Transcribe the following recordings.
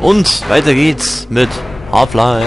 Und weiter geht's mit Half-Life.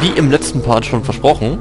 Wie im letzten Part schon versprochen,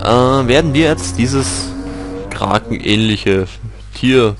äh, werden wir jetzt dieses Kraken-ähnliche Tier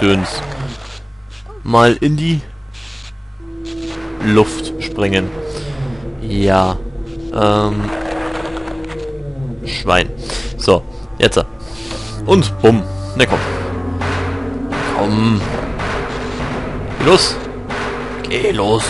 Döns mal in die Luft springen. Ja. Ähm. Schwein. So, jetzt. Und bumm. Ne, komm. Komm. Geh Geh los.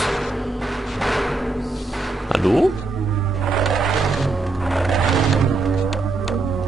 Hallo?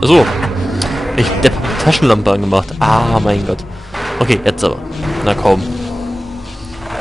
So. Ich der Taschenlampe angemacht. Ah, mein Gott. Okay, jetzt aber. Na komm.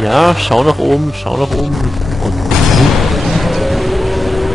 Ja, schau nach oben, schau nach oben. Und...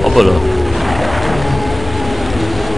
Hoppala.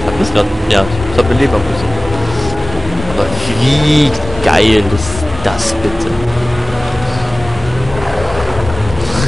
Hat das gerade... Ja, das hat mir Leben abgezogen. Aber wie geil ist das bitte?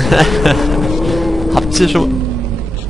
Habt ihr schon...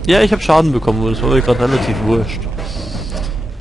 Ja, ich habe Schaden bekommen, das war mir gerade relativ wurscht.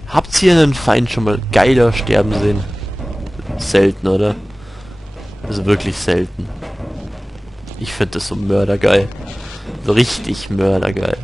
Habt ihr einen Feind schon mal geiler sterben sehen? Selten, oder? Also wirklich selten. Ich finde das so mördergeil. So richtig mördergeil.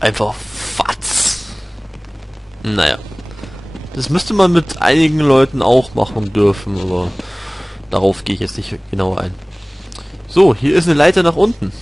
Einfach Fatz. Naja. Das müsste man mit einigen Leuten auch machen dürfen, aber darauf gehe ich jetzt nicht genau ein. So, hier ist eine Leiter nach unten.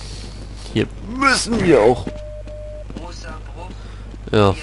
Hier müssen wir auch. Ja,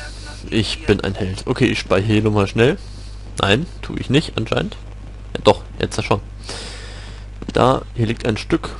ich bin ein Held. Okay, ich speichere hier nochmal schnell. Nein, tue ich nicht anscheinend. Ja, doch, jetzt ja schon. Da, hier liegt ein Stück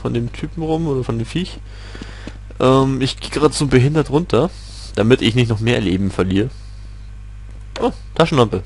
von dem Typen rum oder von dem Viech. Ähm, ich gehe gerade so behindert runter, damit ich nicht noch mehr Leben verliere. Oh, Taschenlampe.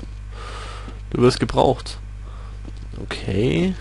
Du wirst gebraucht. Okay.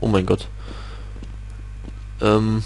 Oh mein Gott. Ähm.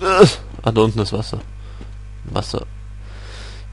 Äh, ah, da unten ist Wasser. Wasser.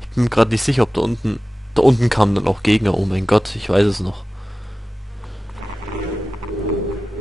Ich bin gerade nicht sicher, ob da unten... Da unten kamen dann auch Gegner. Oh mein Gott, ich weiß es noch.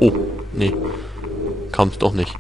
Oh, nee. Kam es doch nicht.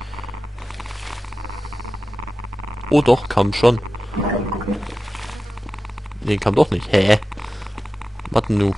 Oh doch, kam schon. Nee, kam doch nicht. Hä? Was nu?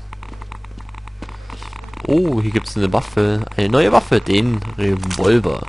Oh, hier gibt es eine Waffe. Eine neue Waffe, den Revolver.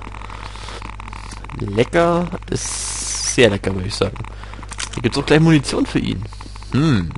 Lecker. Ist sehr lecker, würde ich sagen. Hier gibt es auch gleich Munition für ihn. Hm.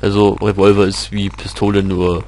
Also, Revolver ist wie Pistole, nur...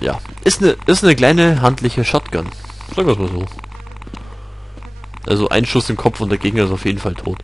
Ja. Ist eine, ist eine kleine handliche Shotgun. Sagen wir es mal so. Also ein Schuss im Kopf und der Gegner ist auf jeden Fall tot.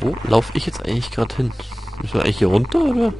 Wo laufe ich jetzt eigentlich gerade hin? Müssen wir eigentlich hier runter, oder?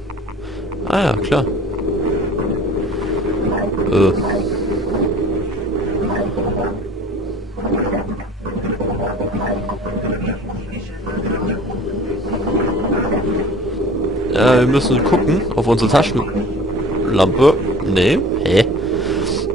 Ah ja, klar. Äh. Ja, wir müssen gucken auf unsere Taschenlampe. Nee, hä?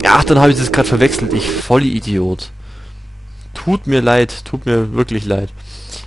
Ach, dann habe ich das gerade verwechselt. Ich voll Idiot. Tut mir leid, tut mir wirklich leid.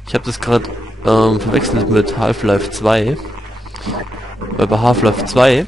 Ich habe das gerade ähm, verwechselt mit Half-Life 2. Weil bei Half-Life 2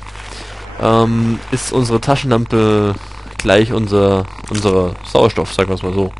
ähm, ist unsere Taschenlampe gleich unser unser Sauerstoff, sagen wir es mal so.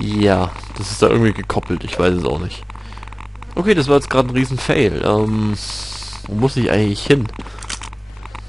Ja, das ist da irgendwie gekoppelt, ich weiß es auch nicht. Okay, das war jetzt gerade ein riesen Fail. Ähm, wo muss ich eigentlich hin?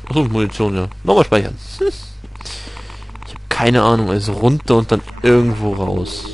Achso, Munition, ja. Nochmal speichern. Hm. Ich habe keine Ahnung, also runter und dann irgendwo raus.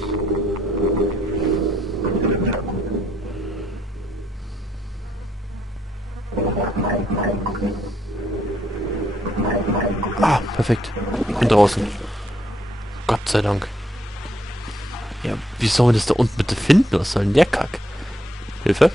Perfekt. Ich bin draußen. Gott sei Dank. Ja, wie soll man das da unten bitte finden? Was soll denn der Kack? Hilfe?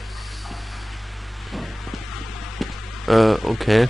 Äh, okay.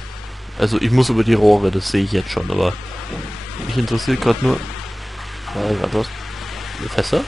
Also ich muss über die Rohre, das sehe ich jetzt schon, aber mich interessiert gerade nur... Ah, grad was? Fässer?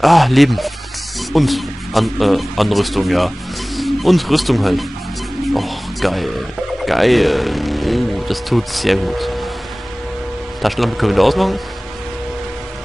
Ah, Leben. Und an, äh, Anrüstung, ja. Und Rüstung halt. Och, geil. Geil. Oh, das tut sehr gut. Taschenlampe können wir da ausmachen?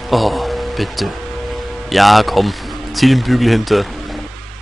Oh, bitte. Ja, komm. Zieh den Bügel hinter.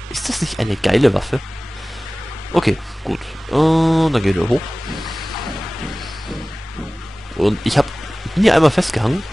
Ist das nicht eine geile Waffe? Okay, gut. Und dann gehen wir hoch. Und ich hab, bin hier einmal festgehangen,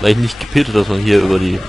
weil ich nicht gepiert habe, dass man hier über die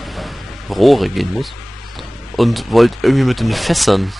Rohre gehen muss. Und wollte irgendwie mit den Fässern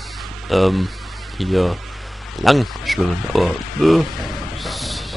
ähm, hier lang schwimmen. Aber äh,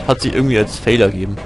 hat sich irgendwie als Fail ergeben.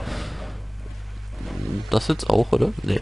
Das jetzt auch, oder? Nee.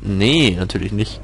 Nee, natürlich nicht.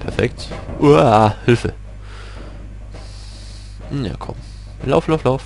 Perfekt. Uah, Hilfe. Hm, ja, komm. Lauf, lauf, lauf.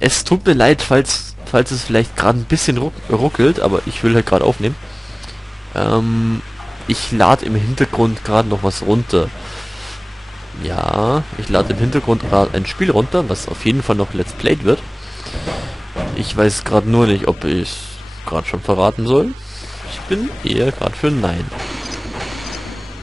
Es tut mir leid, falls, falls es vielleicht gerade ein bisschen ruck, ruckelt, aber ich will halt gerade aufnehmen. Ähm, ich lade im Hintergrund gerade noch was runter. Ja, ich lade im Hintergrund gerade ein Spiel runter, was auf jeden Fall noch Let's Played wird. Ich weiß gerade nur nicht, ob ich gerade schon verraten soll. Ich bin eher gerade für Nein.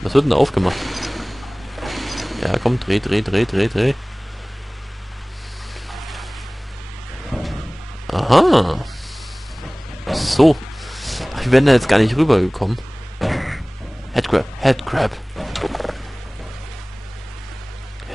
Was wird denn da aufgemacht? Ja, komm, dreh, dreh, dreh, dreh, dreh. Aha. So. Ach, wir werden da jetzt gar nicht rübergekommen. Headcrab, Headcrab.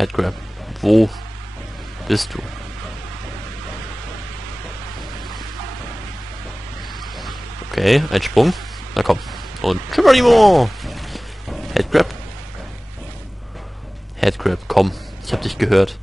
Headcrab. Wo bist du? Okay, ein Sprung. Na komm. Und Tribalimo! Headcrab. Headcrab, komm. Ich hab dich gehört.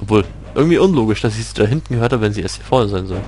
Obwohl, irgendwie unlogisch, dass ich sie da hinten gehört habe, wenn sie erst hier vorne sein soll.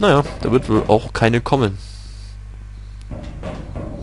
Naja, da wird wohl auch keine kommen.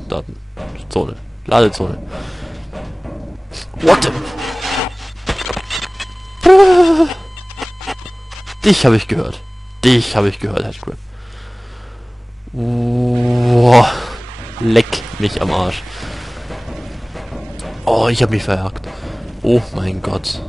Datenzone. Ladezone. What the... Dich habe ich gehört. Dich habe ich gehört, Headcrab. Oh, leck mich am Arsch. Oh, ich habe mich verjagt. Oh mein Gott.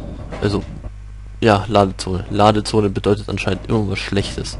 Also, ja, Ladezone. Ladezone bedeutet anscheinend immer was Schlechtes.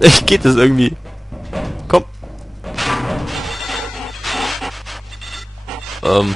Ich geht es irgendwie. Ähm.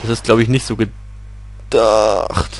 Das ist glaube ich nicht so gedacht.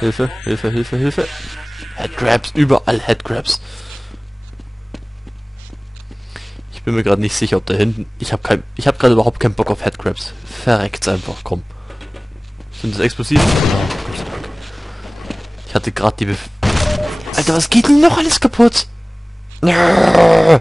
Hilfe, Hilfe, Hilfe, Hilfe. Headcrabs, überall Headcrabs. Ich bin mir gerade nicht sicher, ob da hinten... Ich habe kein, ich habe gerade überhaupt keinen Bock auf Headcrabs. Verreckt's einfach, komm. Sind das explosiv? Ich hatte gerade die... Bef Alter, was geht denn noch alles kaputt? Ja,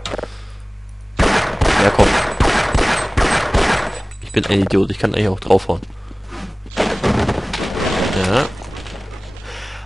komm. Bin ein Idiot, ich kann eigentlich auch draufhauen. Ja.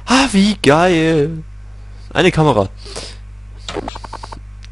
Ah, wie geil. Eine Kamera.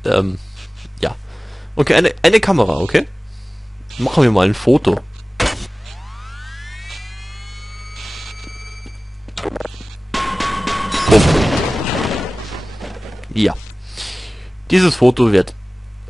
Ähm, ja. Okay, eine, eine Kamera, okay? Machen wir mal ein Foto. Bumm. Ja. Dieses Foto wird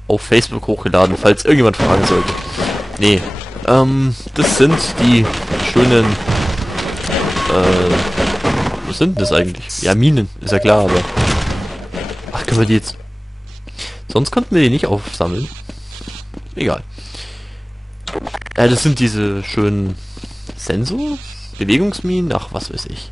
auf Facebook hochgeladen, falls irgendjemand fragen sollte. Nee. Ähm, das sind die schönen äh, was sind das eigentlich? Ja, Minen, ist ja klar, aber... Ach, können wir die jetzt... Sonst konnten wir die nicht aufsammeln. Egal. Ja, das sind diese schönen Sensor, Bewegungsminen, ach, was weiß ich.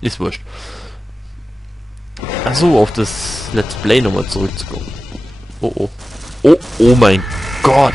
Ist wurscht. Ach so, auf das Let's Play nochmal zurückzukommen. Oh, oh. Oh, oh mein Gott.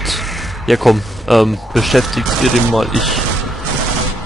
Ja, komm, ähm, beschäftigt ihr den mal. Ich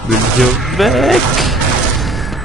bin hier weg.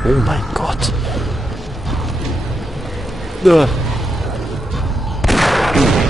Oh mein Gott. Uh,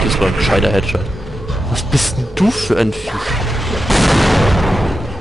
das war ein gescheiter Headshot. Was bist denn du für ein Viech?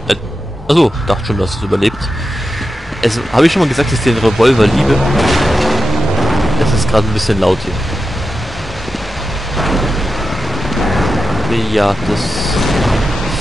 Äh, also, dachte schon, dass es überlebt. Also, habe ich schon mal gesagt, dass ich den Revolver liebe? Es ist gerade ein bisschen laut hier. Ja, das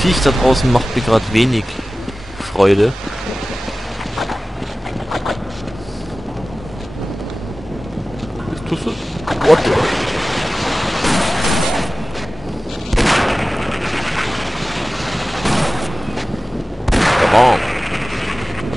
Viech da draußen macht mir gerade wenig Freude. Was tust du? What the?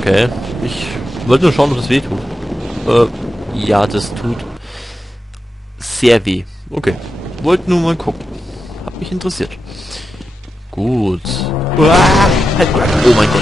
Okay. Ich wollte nur schauen, ob das weh tut. Äh, ja, das tut sehr weh. Okay. Wollte nur mal gucken. Mich interessiert. Gut. Oh mein Gott.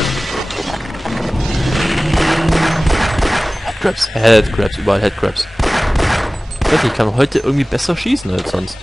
Headcrabs. Headcrabs, überall Headcrabs. Ich kann heute irgendwie besser schießen als sonst.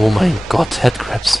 Oh mein Gott, Headcrabs.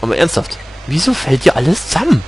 Aber ernsthaft, wieso fällt dir alles zusammen?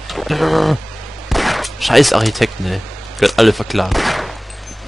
Scheiß Architekten, ey. Wird alle verklagt.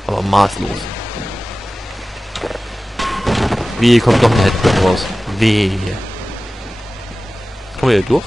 Aber maßlos. Wie kommt noch ein Headcrab raus? Wehe. Kommen wir hier durch?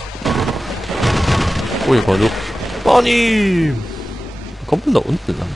Oh, hier kommen wir durch. Bonnie! Wo kommt denn da unten lang?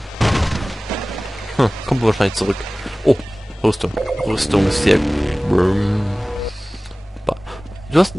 Hm, kommt wahrscheinlich zurück. Oh, Rüstung. Rüstung ist sehr gut. Du hast...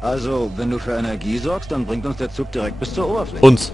Also, wenn du für Energie sorgst, dann bringt uns der Zug direkt bis zur Oberfläche. Uns.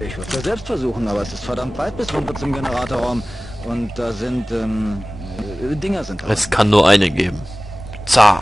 Ich würde es ja selbst versuchen, aber es ist verdammt weit bis runter zum Generatorraum. Und da sind, ähm, äh, Dinger sind dran. Es kann nur eine geben. Zah.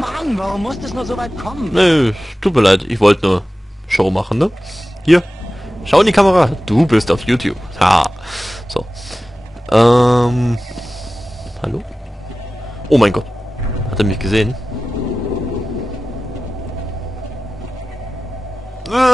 Mann, warum musste es nur so weit kommen? Nö, tut mir leid. Ich wollte nur Show machen, ne? Hier. Schau in die Kamera. Du bist auf YouTube. Ha. So. Ähm. Hallo? Oh mein Gott. Hat er mich gesehen?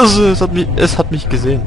Es, es, hat mich, es hat mich gesehen.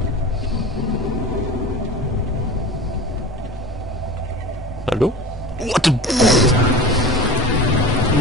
Hallo? What the...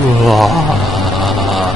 Uah.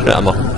Schnell anmachen.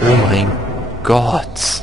Oh mein Gott.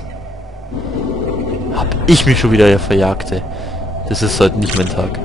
Hab ich mich schon wieder verjagt, ey. Das ist halt nicht mein Tag.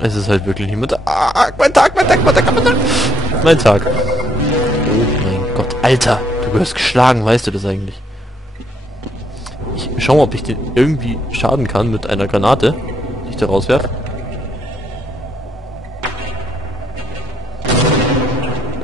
Es ist halt wirklich nicht mein Tag. Ah, mein Tag, mein Tag, mein Tag, mein Tag. Mein Tag. Oh mein Gott. Alter, du wirst geschlagen, weißt du das eigentlich? Ich schau mal, ob ich den irgendwie schaden kann mit einer Granate, die ich da rauswerfe.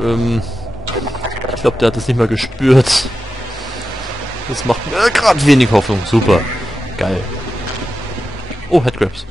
Ähm, ich glaube, der hat es nicht mal gespürt. Das macht mir äh, gerade wenig Hoffnung. Super. Geil. Oh, Headgrabs.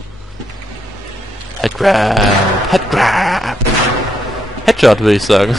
Headgrab. Headgrab. Headshot, würde ich sagen.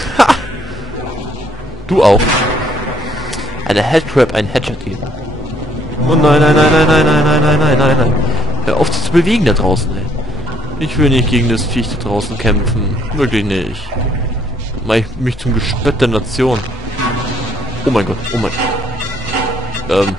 du auch. Eine Headgrab, ein Headshot geben. Oh nein, nein, nein, nein, nein, nein, nein, nein, nein, nein, nein. Hör auf, sich zu bewegen da draußen, ey. Ich will nicht gegen das Viech da draußen kämpfen. Wirklich nicht. Mach ich mich zum Gespött der Nation. Oh mein Gott, oh mein Ähm.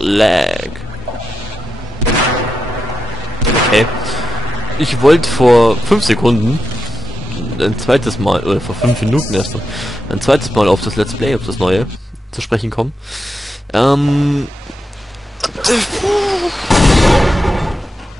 Lag. Okay. Ich wollte vor fünf Sekunden ein zweites Mal, oder vor fünf Minuten erst noch, ein zweites Mal auf das Let's Play, auf das neue, zu sprechen kommen. Ähm.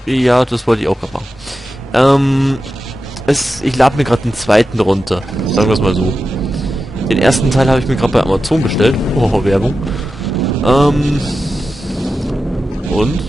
Ja, das wollte ich auch gerade machen. Ähm, es, ich lade mir gerade den zweiten runter. Sagen wir es mal so. Den ersten Teil habe ich mir gerade bei Amazon bestellt. Oh, Werbung. Ähm, und?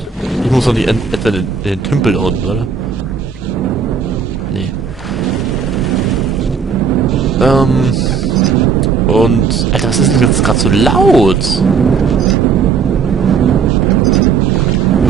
Ich muss doch nicht etwa den, den Tümpel da unten, oder? Nee. Ähm, und... Alter, was ist denn jetzt gerade so laut?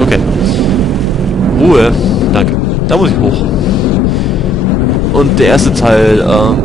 Okay. Ruhe. Danke. Da muss ich hoch. Und der erste Teil, ähm,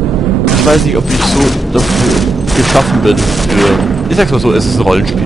ich weiß nicht, ob ich so dafür geschaffen bin für... Ich sag's mal so, es ist ein Rollenspiel.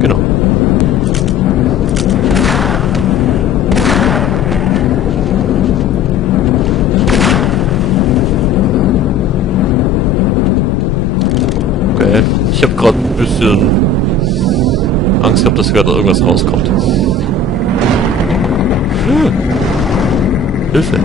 Genau. Okay. Ich habe gerade ein bisschen Angst gehabt, dass gerade irgendwas rauskommt. Hm. Hilfe.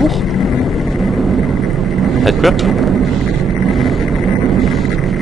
Huch. Headcrab?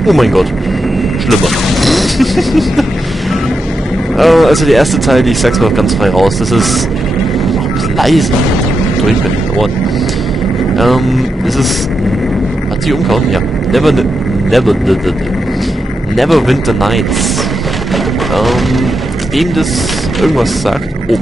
Oh mein Gott. Schlimmer. äh, also der erste Teil, ich sag's mal ganz frei raus, das ist noch ein bisschen leise. Durch mit den Ohren. Ähm, es ist... Hat sie umgehauen? Ja. Never... Never... Never Winter Nights. Ähm, dem das irgendwas sagt. Oh.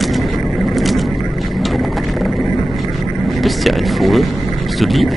bist ja ein Vogel. Bist du lieb?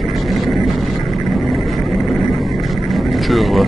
Schwöre.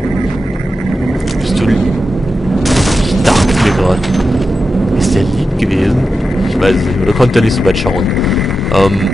Bist du lieb? Ich dachte mir gerade. Ist der lieb gewesen? Ich weiß es nicht. Oder konnte er nicht so weit schauen? Ähm,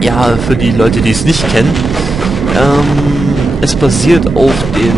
ja, für die Leute, die es nicht kennen. Ähm, es basiert auf den...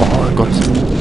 Oh Gott.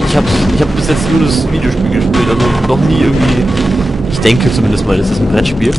Ich habe ich hab bis jetzt nur das Videospiel gespielt. Also noch nie irgendwie... Ich denke zumindest mal, das ist ein Brettspiel.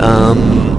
Ähm,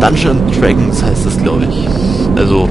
Dungeon Dragons heißt das, glaube ich. Also,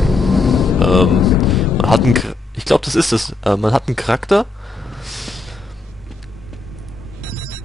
ähm, man hat einen, ich glaube, das ist es. Äh, man hat einen Charakter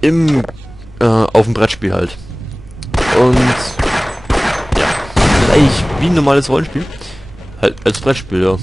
im, äh, auf dem Brettspiel halt. Und, ja, eigentlich wie ein normales Rollenspiel. Halt als Brettspiel, ja.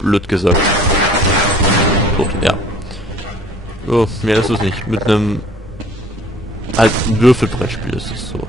Blöd gesagt. tot, ja. Oh, mehr ist es nicht. Mit einem alten Würfelbrettspiel ist es so.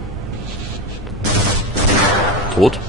Tot.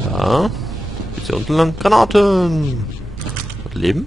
Ja. Ist hier unten lang? Granaten! Leben?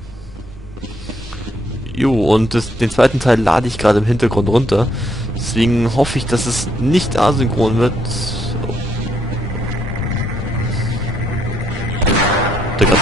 Jo, und das, den zweiten Teil lade ich gerade im Hintergrund runter. Deswegen hoffe ich, dass es nicht asynchron wird.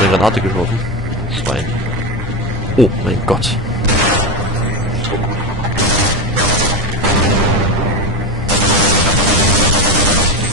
Eine Granate geworfen? Schwein. Oh mein Gott.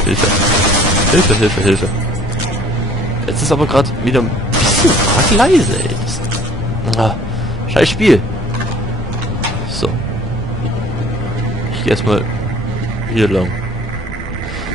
Hilfe. Hilfe, Hilfe, Hilfe. Jetzt ist aber gerade wieder ein bisschen arg leise, ey. Das, scheiß Spiel. So. Ich gehe erstmal hier lang.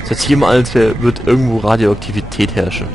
Das hört sich immer als wäre, wird irgendwo Radioaktivität herrschen.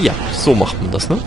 Ja, so macht man das, ne?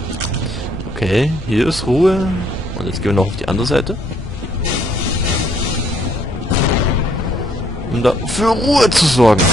Okay, hier ist Ruhe. Und jetzt gehen wir noch auf die andere Seite. Um da für Ruhe zu sorgen.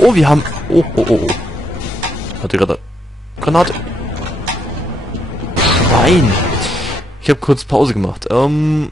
Oh, wir haben... Oh, oh, oh, oh. Hatte gerade... Granate. Schwein. Ich habe kurz Pause gemacht. Ähm,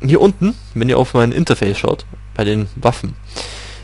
hier unten, wenn ihr auf mein Interface schaut, bei den Waffen,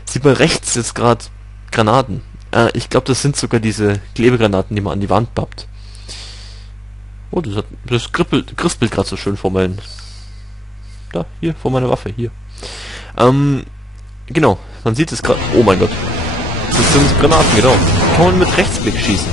sieht man rechts jetzt gerade Granaten. Äh, ich glaube, das sind sogar diese Klebegranaten, die man an die Wand pappt. Oh, das, hat, das kribbelt, krispelt gerade so schön vor meinen... Da, hier, vor meiner Waffe, hier. Ähm, genau, man sieht es gerade... Oh mein Gott. Das sind Granaten, genau. Kann man mit Rechtsklick schießen.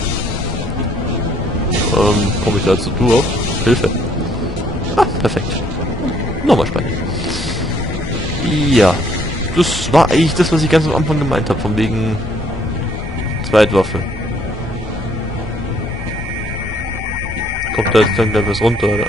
Ähm, komme ich dazu du auf? Hilfe. Ah, perfekt. Nochmal speichern. Ja. Das war eigentlich das, was ich ganz am Anfang gemeint habe, von wegen Zweitwaffe. Kommt da jetzt dann gleich was runter oder,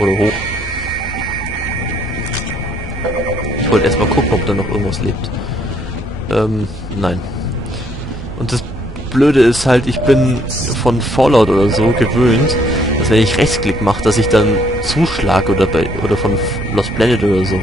oder hoch? Ich wollte erstmal gucken, ob da noch irgendwas lebt. Ähm, nein. Und das Blöde ist halt, ich bin von Fallout oder so gewöhnt, dass wenn ich Rechtsklick mache, dass ich dann zuschlage oder bei oder von Lost Planet oder so.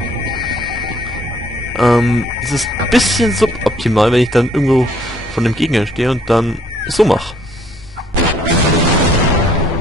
Ähm, es ist ein bisschen suboptimal, wenn ich dann irgendwo von dem Gegner stehe und dann so mache.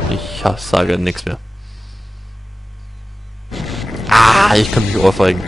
Ich sage nichts mehr. Ah, ich kann mich ohrfeigen.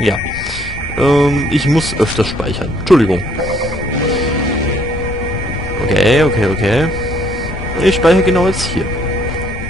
Ja. Ähm, ich muss öfter speichern. Entschuldigung. Okay, okay, okay. Ich speichere genau jetzt hier.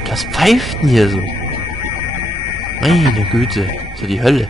Das pfeift hier so? Meine Güte, so die Hölle.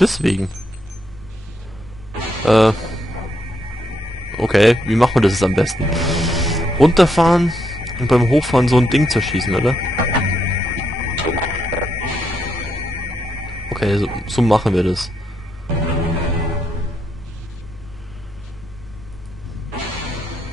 Deswegen. Äh. Okay, wie machen wir das jetzt am besten? Runterfahren und beim Hochfahren so ein Ding zerschießen, oder? Okay, so, so machen wir das.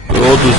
Ja, das...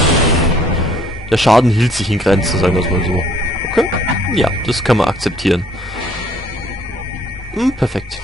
Der Schaden hielt sich in Grenzen, sagen wir es mal so. Okay. Ja, das kann man akzeptieren. Hm, perfekt.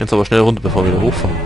Jetzt aber schnell runter, bevor wir wieder hochfahren.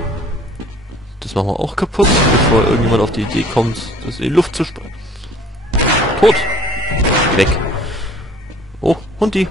Das machen wir auch kaputt, bevor irgendjemand auf die Idee kommt, das in die Luft zu sprengen. Tot. Weg. Oh, und die.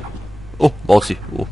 Oh, Mausi. Oh,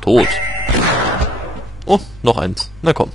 Tot. Oh, noch eins. Na komm.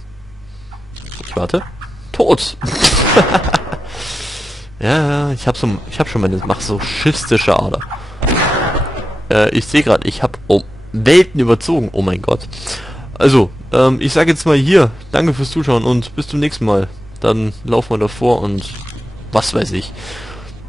Ich warte. Tot. ja, ich hab so, ich hab schon meine masochistische Ader. Äh, ich sehe gerade, ich habe oh, Welten überzogen. Oh mein Gott. Also, ähm, ich sage jetzt mal hier, danke fürs Zuschauen und bis zum nächsten Mal. Dann laufen wir davor und was weiß ich.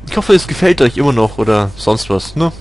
Ich hoffe, es gefällt euch immer noch oder sonst was, ne?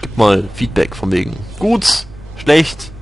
Gib mal Feedback von wegen. Gut, schlecht,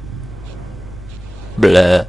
Bläh.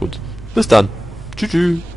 Gut. Bis dann. Tschüss. tschüss.